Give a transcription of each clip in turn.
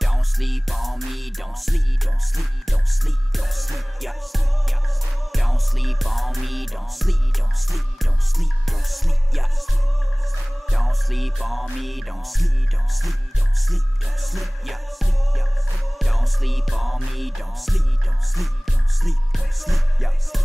Don't sleep on me, don't sleep, don't sleep, don't sleep, don't sleep, yeah, yeah. Don't sleep on me, don't sleep, don't sleep, don't sleep, don't sleep, yeah. Don't sleep on me, don't sleep, don't sleep, don't sleep, don't sleep, yeah, yeah. Don't sleep on me, don't sleep, don't sleep, don't sleep, don't sleep, yeah.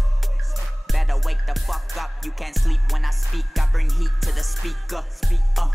Fuck up, you can't sleep when I speak. I bring heat to the speaker. Speak uh,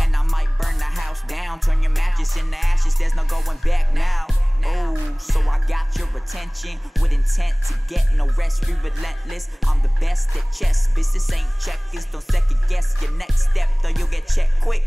and I might burn the house down. Turn your mattress into ashes, there's no going back now. Oh, so I got your attention with intent to get no rest. Be relentless. I'm the best at chess. Business ain't checkers. Don't second guess your next step, though you'll get checked quick.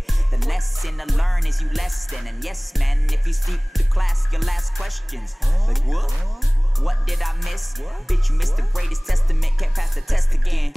Lesson to learn is you less than. And yes, man, if you sleep the class, your last questions. Like what? What did I miss? Bitch, you missed the greatest testament. Can't pass the test again.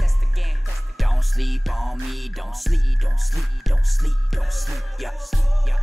Don't sleep on me. Don't sleep. Don't sleep. Don't sleep. Don't sleep. Yeah. Yeah.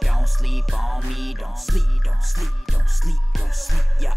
Don't sleep on me. Don't sleep. Don't sleep. Don't sleep. Don't sleep. Yeah.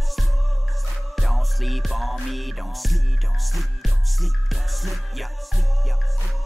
Don't sleep on me. Don't sleep. Don't sleep. Don't sleep. Don't sleep. Yeah. Yeah.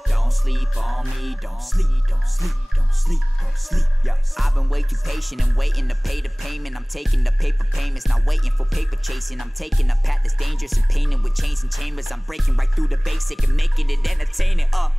Don't sleep on me. Don't sleep. Don't sleep. Sleep. Don't sleep. Yeah. I've been too patient and waiting to pay the payment. I'm taking the paper payments, not waiting for paper chasing. I'm taking a path that's dangerous and painting with chains and chambers. I'm breaking right through the basic and making it entertaining. Uh.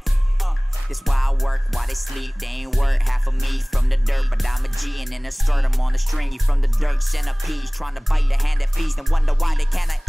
Uh, that's why I work while they sleep. They ain't worth half of me from the dirt, but I'm a G and in a skirt. I'm on a string. You from the dirt, centipedes trying to bite the hand that feeds, and wonder why they cannot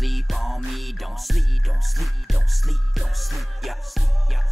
sleep on me. Don't sleep. Don't sleep. Don't sleep. Don't sleep. Yeah. Yeah.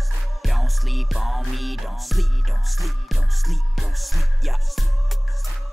Don't sleep on me. Don't sleep. Don't sleep. Don't sleep. Don't sleep. Yeah.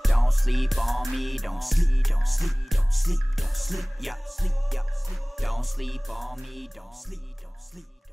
Don't sleep on me. Don't sleep. Don't sleep. Don't sleep. Don't sleep. Yeah. Sleep. Yeah. Don't sleep on me. Don't sleep. Don't sleep.